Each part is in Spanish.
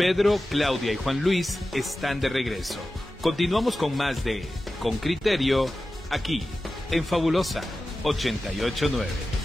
Pedro, Claudia y Juan Luis están de regreso. Continuamos con más de Con Criterio, aquí, en Fabulosa 889.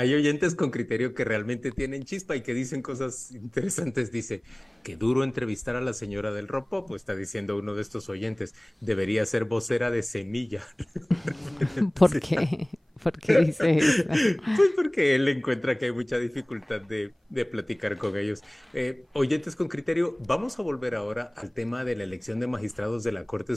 Hay oyentes con criterio que realmente tienen chispa y que dicen cosas interesantes. Dice, que duro entrevistar a la señora del ropo, pues está diciendo uno de estos oyentes, debería ser vocera de semilla. ¿Por qué? ¿Por qué dice eso? Pues porque él encuentra que hay mucha dificultad de, platicar con ellos. Eh, oyentes con criterio, vamos a volver ahora al tema de la elección de magistrados de la Corte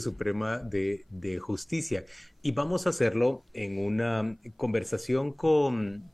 Suprema de Justicia y vamos a hacerlo en una conversación con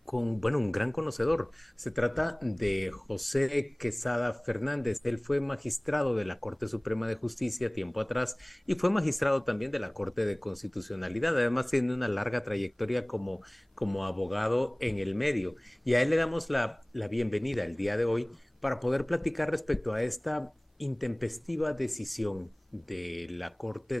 con, bueno, un gran conocedor. Se trata de José Quesada Fernández. Él fue magistrado de la Corte Suprema de Justicia tiempo atrás y fue magistrado también de la Corte de Constitucionalidad. Además, tiene una larga trayectoria como, como abogado en el medio. Y a él le damos la, la bienvenida el día de hoy para poder platicar respecto a esta intempestiva decisión de la Corte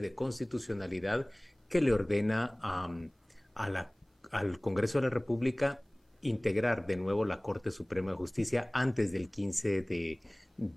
de Constitucionalidad que le ordena a la al Congreso de la República integrar de nuevo la Corte Suprema de Justicia antes del 15 de,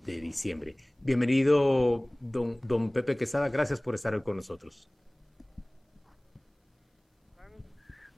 diciembre. Bienvenido, don, don Pepe Quesada, gracias por estar hoy con nosotros.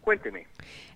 Cuénteme.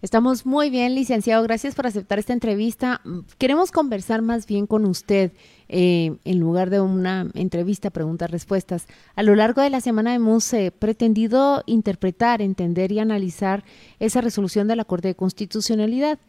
Estamos muy bien, licenciado. Gracias por aceptar esta entrevista. Queremos conversar más bien con usted eh, en lugar de una entrevista, preguntas, respuestas. A lo largo de la semana hemos eh, pretendido interpretar, entender y analizar esa resolución de la Corte de Constitucionalidad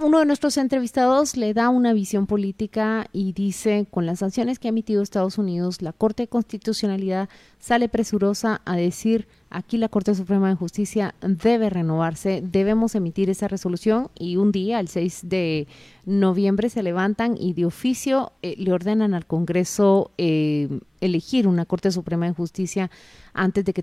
uno de nuestros entrevistados le da una visión política y dice, con las sanciones que ha emitido Estados Unidos, la Corte de Constitucionalidad sale presurosa a decir, aquí la Corte Suprema de Justicia debe renovarse, debemos emitir esa resolución y un día, el 6 de noviembre, se levantan y de oficio eh, le ordenan al Congreso eh, elegir una Corte Suprema de Justicia antes de que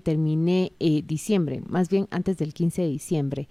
termine eh, diciembre, más bien antes del 15 de diciembre.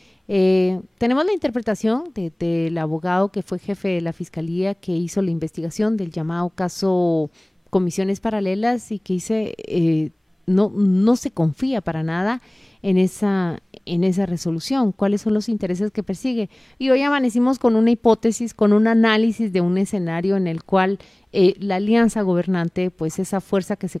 Eh, tenemos la interpretación del abogado que fue jefe de la fiscalía que hizo la investigación del llamado caso comisiones paralelas y que dice eh, no no se confía para nada en esa en esa resolución. Cuáles son los intereses que persigue y hoy amanecimos con una hipótesis con un análisis de un escenario en el cual eh, la alianza gobernante pues esa fuerza que se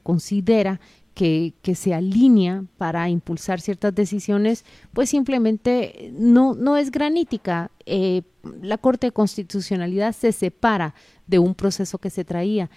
considera que, se alinea para impulsar ciertas decisiones, pues simplemente no, no es granítica. Eh, la Corte de Constitucionalidad se separa de un proceso que se traía.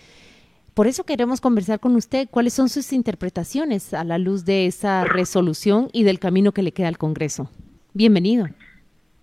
Por eso queremos conversar con usted cuáles son sus interpretaciones a la luz de esa resolución y del camino que le queda al Congreso. Bienvenido.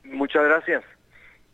Muchas gracias.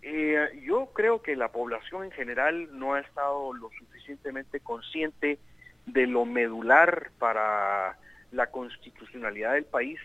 Eh, yo creo que la población en general no ha estado lo suficientemente consciente de lo medular para la constitucionalidad del país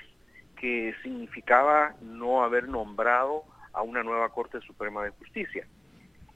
que significaba no haber nombrado a una nueva Corte Suprema de Justicia.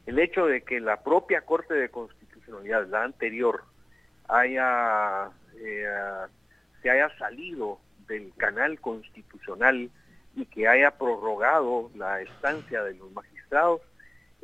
El hecho de que la propia Corte de Constitucionalidad, la anterior, haya, eh, se haya salido del canal constitucional y que haya prorrogado la estancia de los magistrados,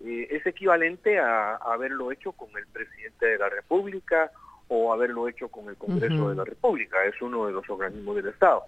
eh, es equivalente a haberlo hecho con el presidente de la República o haberlo hecho con el Congreso de la República, es uno de los organismos del Estado.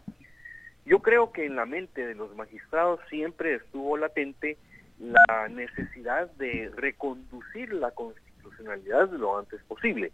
Yo creo que en la mente de los magistrados siempre estuvo latente la necesidad de reconducir la constitucionalidad lo antes posible.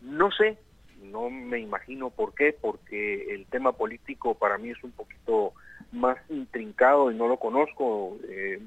No sé, no me imagino por qué, porque el tema político para mí es un poquito más intrincado y no lo conozco, eh,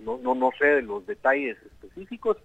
no, no, no sé de los detalles específicos,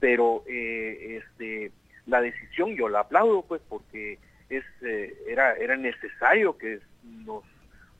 pero eh, este la decisión yo la aplaudo pues porque es eh, era era necesario que nos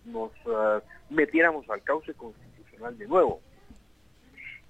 nos ah, metiéramos al cauce constitucional de nuevo.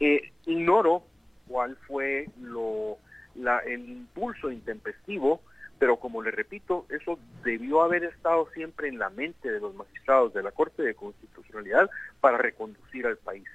Eh, ignoro cuál fue lo la, el impulso intempestivo pero como le repito eso debió haber estado siempre en la mente de los magistrados de la corte de constitucionalidad para reconducir al país.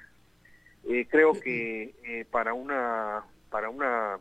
Eh, creo que para una para una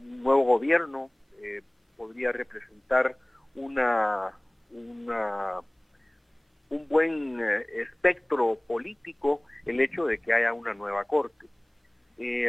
un nuevo gobierno eh, podría representar una, una un buen eh, espectro político el hecho de que haya una nueva corte. Eh,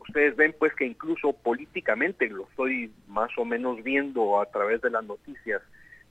ustedes ven pues que incluso políticamente lo estoy más o menos viendo a través de las noticias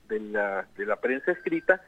de la, de la prensa escrita,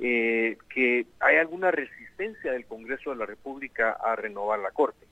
eh, que hay alguna resistencia del Congreso de la República a renovar la Corte.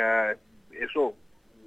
Ah, eso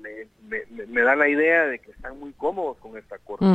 me, da la idea de que están muy cómodos con esta Corte.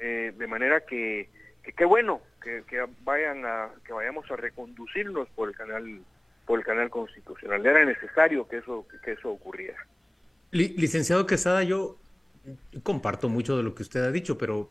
Eh, de manera que qué bueno que, vayan a que vayamos a reconducirnos por el canal por el canal constitucional. Era necesario que eso que eso ocurriera. Licenciado Quesada, yo comparto mucho de lo que usted ha dicho, pero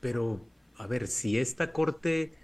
pero a ver, si esta corte,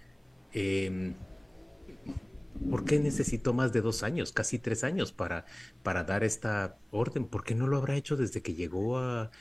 em, ¿por qué necesitó más de dos años, casi tres años para, para dar esta orden? ¿Por qué no lo habrá hecho desde que llegó a,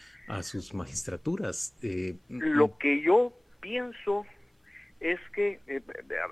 sus magistraturas? Eh, lo mm. que yo pienso es que eh,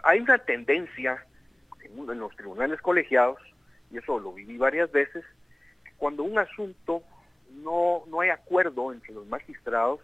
hay una tendencia en, los tribunales colegiados, y eso lo viví varias veces, que cuando un asunto no, no hay acuerdo entre los magistrados,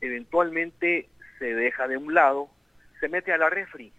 eventualmente se deja de un lado, se mete a la refri,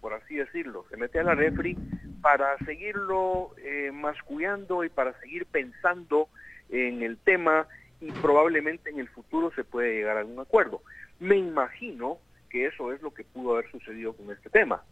por así decirlo, se mete a la refri para seguirlo eh, mascullando y para seguir pensando en el tema y probablemente en el futuro se puede llegar a algún acuerdo. Me imagino que eso es lo que pudo haber sucedido con este tema,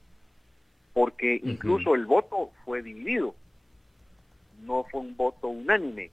porque incluso el voto fue dividido, no fue un voto unánime,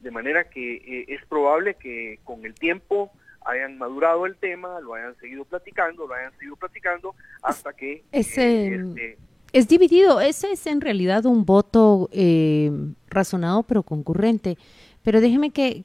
de manera que eh, es probable que con el tiempo hayan madurado el tema, lo hayan seguido platicando, lo hayan seguido platicando hasta que... Ese, eh, este, es dividido, ese es en realidad un voto eh, razonado pero concurrente. Pero déjeme que,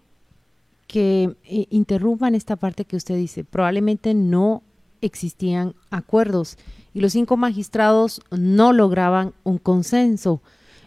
que eh, interrumpan esta parte que usted dice. Probablemente no existían acuerdos y los cinco magistrados no lograban un consenso.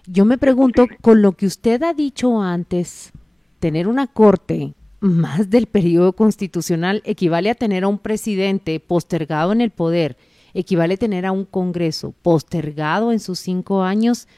Yo me pregunto, con lo que usted ha dicho antes, tener una corte más del periodo constitucional equivale a tener a un presidente postergado en el poder, equivale a tener a un Congreso postergado en sus cinco años.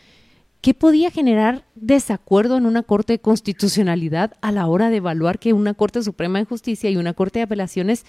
¿Qué podía generar desacuerdo en una Corte de Constitucionalidad a la hora de evaluar que una Corte Suprema de Justicia y una Corte de Apelaciones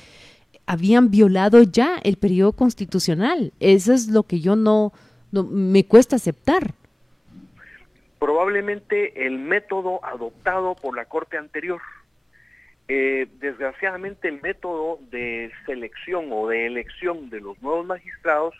habían violado ya el periodo constitucional? Eso es lo que yo no, no me cuesta aceptar. Probablemente el método adoptado por la Corte anterior eh, desgraciadamente el método de selección o de elección de los nuevos magistrados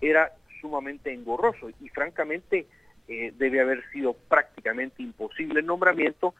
era sumamente engorroso y francamente eh, debe haber sido prácticamente imposible el nombramiento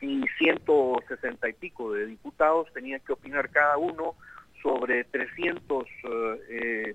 si 160 y pico de diputados tenían que opinar cada uno sobre 300 eh,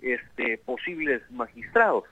este, posibles magistrados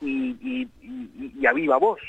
y, y a viva voz.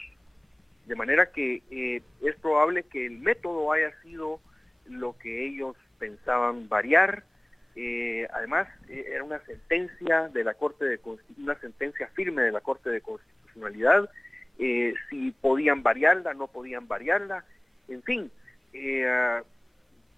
De manera que eh, es probable que el método haya sido lo que ellos pensaban variar. Eh, además, eh, era una sentencia de la Corte de una sentencia firme de la Corte de Constitucionalidad. si podían variarla, no podían variarla. En fin,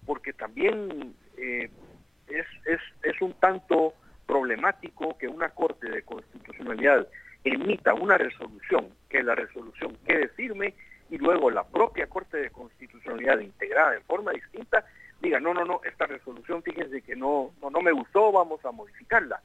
porque también es, es, es un tanto problemático que una Corte de Constitucionalidad emita una resolución, que la resolución quede firme y luego la propia Corte de Constitucionalidad integrada en forma distinta diga, no, no, no, esta resolución fíjense que no, no, no me gustó, vamos a modificarla.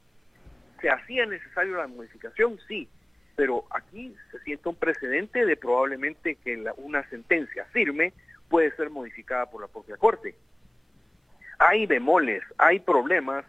¿Se hacía necesario la modificación? Sí, pero aquí se siente un precedente de probablemente que una sentencia firme puede ser modificada por la propia Corte. Hay bemoles, hay problemas,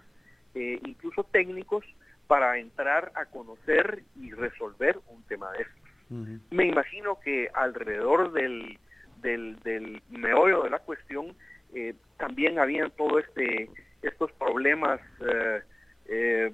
eh, incluso técnicos, para entrar a conocer y resolver un tema de Me imagino que alrededor del, del, meollo de la cuestión eh, también habían todo este estos problemas eh, eh,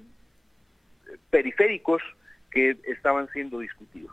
periféricos que estaban siendo discutidos.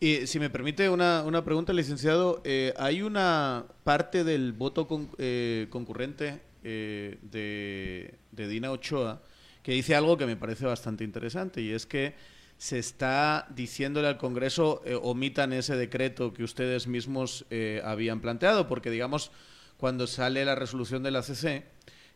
Y si me permite una, una pregunta, licenciado, hay una parte del voto concurrente de, de Dina Ochoa que dice algo que me parece bastante interesante y es que se está diciéndole al Congreso eh, omitan ese decreto que ustedes mismos eh, habían planteado, porque digamos, cuando sale la resolución de la CC,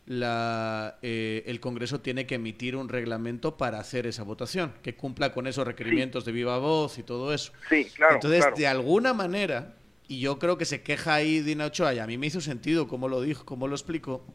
la, eh, el Congreso tiene que emitir un reglamento para hacer esa votación, que cumpla con esos requerimientos de viva voz y todo eso. Sí, claro. Entonces, de alguna manera, y yo creo que se queja ahí Dina Ochoa, y a mí me hizo sentido cómo lo dijo, cómo lo explicó,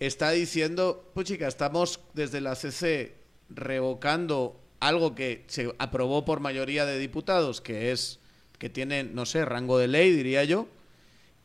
está diciendo, pues chica, estamos desde la CC revocando algo que se aprobó por mayoría de diputados, que es que tiene, no sé, rango de ley, diría yo,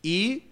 y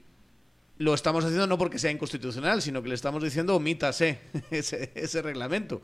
lo estamos haciendo no porque sea inconstitucional, sino que le estamos diciendo omítase ese, ese reglamento.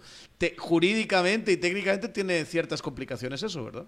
jurídicamente y técnicamente tiene ciertas complicaciones eso, ¿verdad?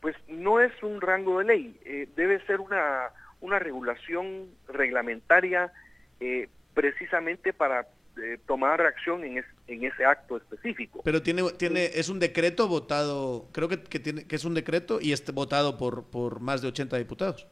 Pues no es un rango de ley, eh, debe ser una, una regulación reglamentaria eh, precisamente para eh, tomar reacción en, en ese acto específico. Pero tiene, tiene, es un decreto votado, creo que, que, tiene, que es un decreto y es votado por, por más de 80 diputados.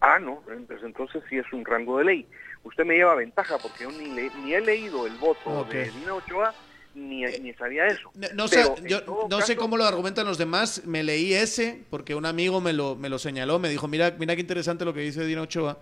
Ah, no, pues entonces sí es un rango de ley. Usted me lleva ventaja porque yo ni, ni he leído el voto de Dina Ochoa ni, eh, ni sabía eso. No, sé, yo no sé cómo lo argumentan los demás. Me leí ese porque un amigo me lo, me lo señaló, me dijo, mira, mira qué interesante lo que dice Dina Ochoa.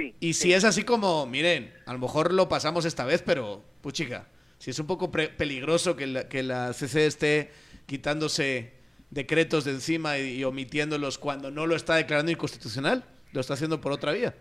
Sí, y si es así como, miren, a lo mejor lo pasamos esta vez, pero, puchica, si es un poco peligroso que la, que la CC esté quitándose decretos de encima y omitiéndolos cuando no lo está declarando inconstitucional lo está haciendo por otra vía.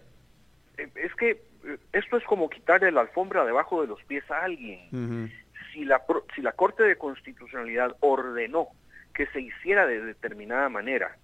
Eh, es que eh, esto es como quitarle la alfombra debajo de los pies a alguien. si, la, si la Corte de Constitucionalidad ordenó que se hiciera de determinada manera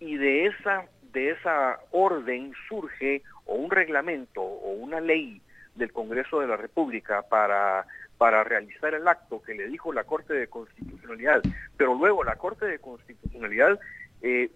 y de esa, de esa orden surge o un reglamento o una ley del Congreso de la República para, para realizar el acto que le dijo la Corte de Constitucionalidad, pero luego la Corte de Constitucionalidad eh,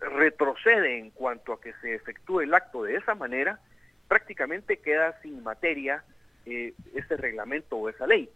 retrocede en cuanto a que se efectúe el acto de esa manera, prácticamente queda sin materia eh, ese reglamento o esa ley.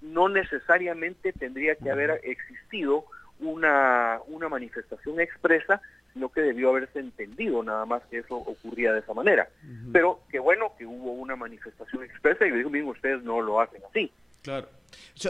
No necesariamente tendría que haber existido una, una manifestación expresa, sino que debió haberse entendido nada más que eso ocurría de esa manera. Pero qué bueno que hubo una manifestación expresa y digo, bien, ustedes no lo hacen así. Claro.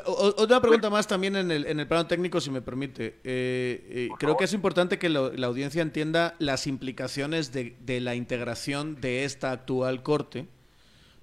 otra pregunta más también en el, en el plano técnico, si me permite. Eh, eh, creo que es importante que la audiencia entienda las implicaciones de, la integración de esta actual corte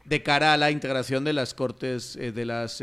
de cara a la integración de las cortes, eh, de las,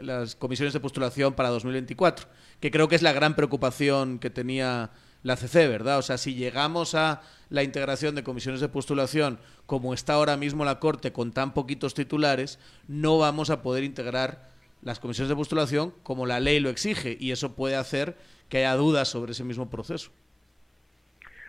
las comisiones de postulación para 2024, que creo que es la gran preocupación que tenía la CC, ¿verdad? O sea, si llegamos a la integración de comisiones de postulación como está ahora mismo la Corte con tan poquitos titulares, no vamos a poder integrar las comisiones de postulación como la ley lo exige y eso puede hacer que haya dudas sobre ese mismo proceso.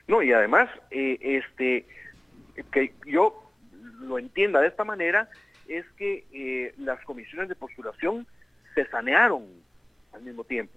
No, y además, eh, este, que yo lo entienda de esta manera, es que eh, las comisiones de postulación se sanearon al mismo tiempo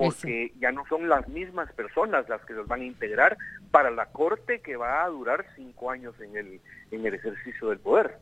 porque ya no son las mismas personas las que los van a integrar para la corte que va a durar cinco años en el, en el ejercicio del poder,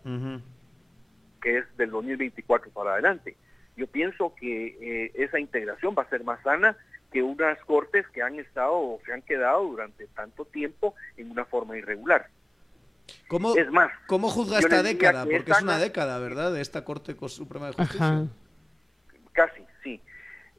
que es del 2024 para adelante. Yo pienso que eh, esa integración va a ser más sana que unas cortes que han estado o se han quedado durante tanto tiempo en una forma irregular. ¿Cómo, es más, ¿cómo juzga esta década? Porque es una década, ¿verdad? De esta Corte Suprema de Justicia. Casi.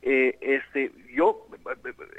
Eh, este, yo,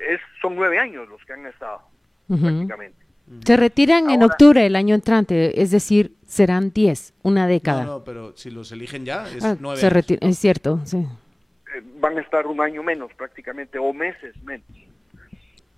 es, son nueve años los que han estado, prácticamente. Se retiran en octubre el año entrante, es decir, serán diez, una década. No, pero si los eligen ya, es ah, nueve Es cierto, sí. Eh, van a estar un año menos prácticamente, o meses menos.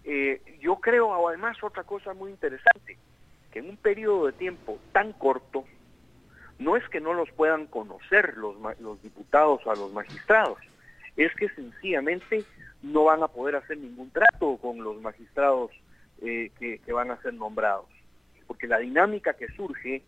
Eh, yo creo además otra cosa muy interesante, que en un periodo de tiempo tan corto, no es que no los puedan conocer los, los diputados o a los magistrados, es que sencillamente no van a poder hacer ningún trato con los magistrados eh, que, van a ser nombrados. Porque la dinámica que surge,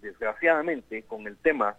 desgraciadamente, con el tema,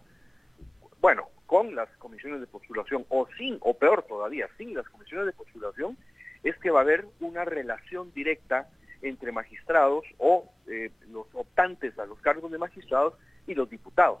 bueno, con las comisiones de postulación, o sin, o peor todavía, sin las comisiones de postulación, es que va a haber una relación directa entre magistrados o eh, los optantes a los cargos de magistrados y los diputados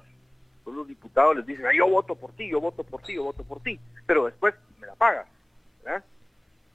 los diputados les dicen, yo voto por ti, yo voto por ti, yo voto por ti, pero después me la pagas.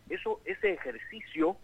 Eso, ese ejercicio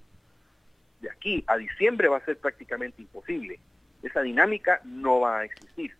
de aquí a diciembre va a ser prácticamente imposible. Esa dinámica no va a existir.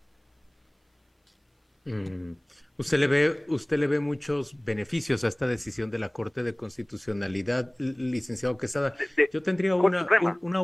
Mm. Usted le ve, usted le ve muchos beneficios a esta decisión de la Corte de Constitucionalidad, licenciado Quesada. Yo tendría una, una,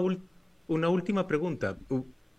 una última pregunta.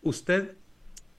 ¿Usted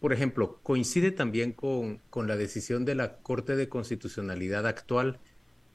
por ejemplo, coincide también con, con, la decisión de la Corte de Constitucionalidad actual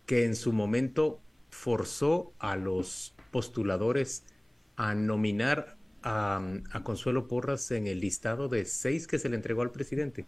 que en su momento forzó a los postuladores a nominar a, Consuelo Porras en el listado de seis que se le entregó al presidente.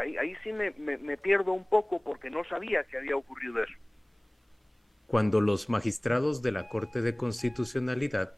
Ahí, ahí sí me, me pierdo un poco porque no sabía que había ocurrido eso. Cuando los magistrados de la Corte de Constitucionalidad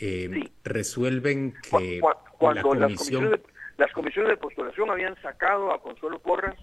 eh, resuelven que cuando la comisión... las, comisiones de, postulación habían sacado a Consuelo Porras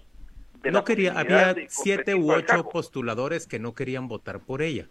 de no quería, había siete u ocho postuladores que no querían votar por ella.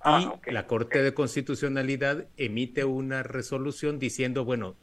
Ah, y la Corte de Constitucionalidad emite una resolución diciendo, bueno,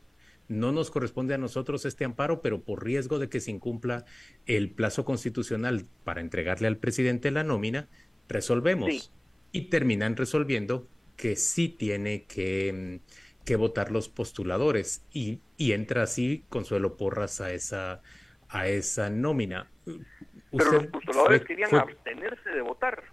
no nos corresponde a nosotros este amparo, pero por riesgo de que se incumpla el plazo constitucional para entregarle al presidente la nómina, resolvemos. Y terminan resolviendo que sí tiene que, que votar los postuladores y, y, entra así Consuelo Porras a esa, a esa nómina. Pero los postuladores querían abstenerse de votar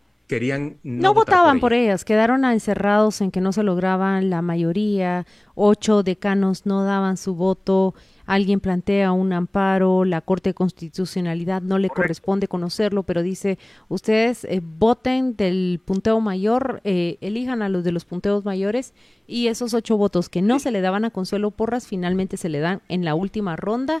querían no, votaban por, ellas, quedaron encerrados en que no se lograban la mayoría, ocho decanos no daban su voto, alguien plantea un amparo, la Corte de Constitucionalidad no le corresponde conocerlo, pero dice, ustedes eh, voten del punteo mayor, eh, elijan a los de los punteos mayores y esos ocho votos que no se le daban a Consuelo Porras finalmente se le dan en la última ronda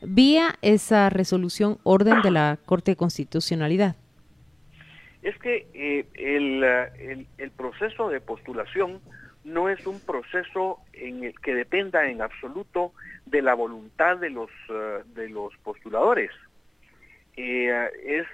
vía esa resolución orden de la Corte de Constitucionalidad es que eh, el, el, proceso de postulación no es un proceso en el que dependa en absoluto de la voluntad de los, eh, postuladores. Eh, es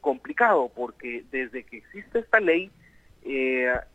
complicado porque desde que existe esta ley,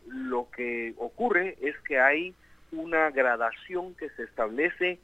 lo que ocurre es que hay una gradación que se establece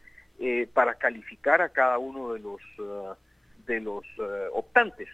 para calificar a cada uno de los optantes.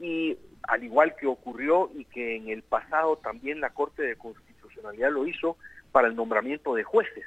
Y al igual que ocurrió y que en el pasado también la Corte de Constitucionalidad lo hizo para el nombramiento de jueces.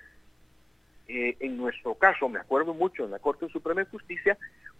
Eh, en nuestro caso, me acuerdo mucho, en la Corte Suprema de Justicia,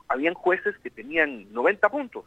habían jueces que tenían 90 puntos,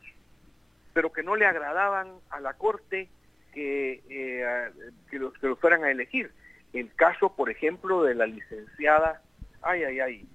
pero que no le agradaban a la Corte que, eh, los, que los fueran a elegir. El caso, por ejemplo, de la licenciada, ay, ay, ay,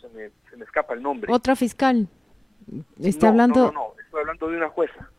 se me, se me escapa el nombre. Otra fiscal. Está hablando... No, no, estoy hablando de una jueza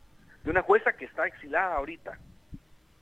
de una jueza que está exilada ahorita.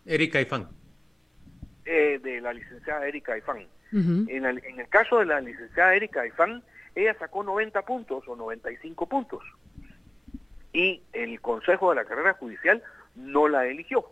Erika Ifán. Eh, de la licenciada Erika Ifán. en, el, en, el, caso de la licenciada Erika Ifán, ella sacó 90 puntos o 95 puntos. Y el Consejo de la Carrera Judicial no la eligió.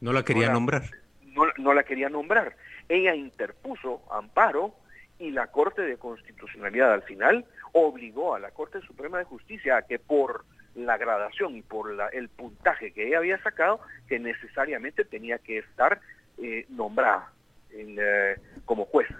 No la quería nombrar. No, no la quería nombrar. Ella interpuso amparo y la Corte de Constitucionalidad al final obligó a la Corte Suprema de Justicia a que por la gradación y por la, el puntaje que ella había sacado, que necesariamente tenía que estar eh, nombrada eh, como jueza.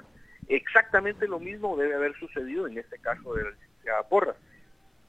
Exactamente lo mismo debe haber sucedido en este caso de la licenciada Porras,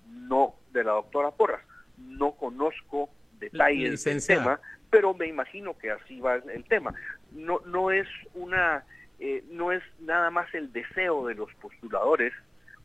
no de la doctora Porras. No conozco detalles del tema, pero me imagino que así va el tema. No, no es una, eh, no es nada más el deseo de los postuladores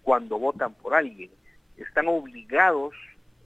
cuando votan por alguien. Están obligados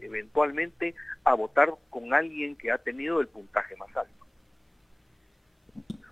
eventualmente a votar con alguien que ha tenido el puntaje más alto.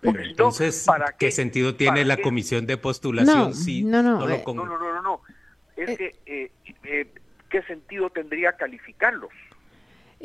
entonces, ¿qué, sentido tiene la comisión de postulación no, si no, no, no, no, no, no, Es eh, que, eh, eh, ¿qué sentido tendría calificarlos?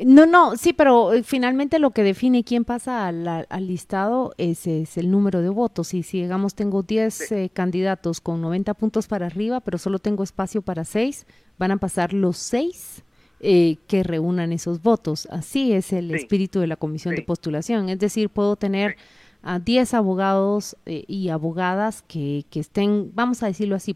No, no, sí, pero finalmente lo que define quién pasa al, al listado es, es, el número de votos. Y si, digamos, tengo 10 candidatos con 90 puntos para arriba, pero solo tengo espacio para 6, van a pasar los 6 eh, que reúnan esos votos. Así es el espíritu de la comisión de postulación. Es decir, puedo tener a 10 abogados eh, y abogadas que, que estén, vamos a decirlo así,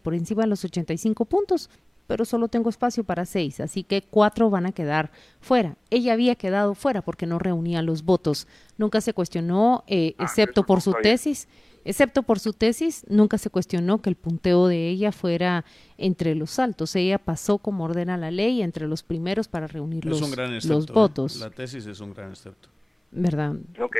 por encima de los 85 puntos, pero solo tengo espacio para 6, así que 4 van a quedar fuera. Ella había quedado fuera porque no reunía los votos. Nunca se cuestionó, eh, ah, excepto por su tesis, Excepto por su tesis, nunca se cuestionó que el punteo de ella fuera entre los altos. Ella pasó como ordena la ley entre los primeros para reunir los, los, ¿eh? votos. La tesis es un gran excepto. ¿Verdad? Ok.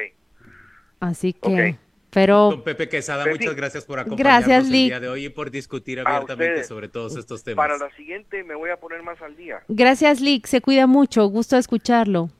Así que... Pero, Don Pepe Quesada, muchas gracias por acompañarnos el día de hoy y por discutir abiertamente sobre todos estos temas. Para la siguiente me voy a poner más al día. Gracias, Lick. Se cuida mucho. Gusto escucharlo.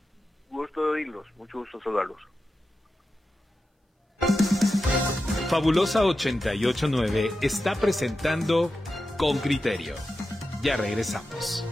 Gusto de oírlos. Mucho gusto saludarlos. Fabulosa 889 está presentando Con Criterio. Ya regresamos.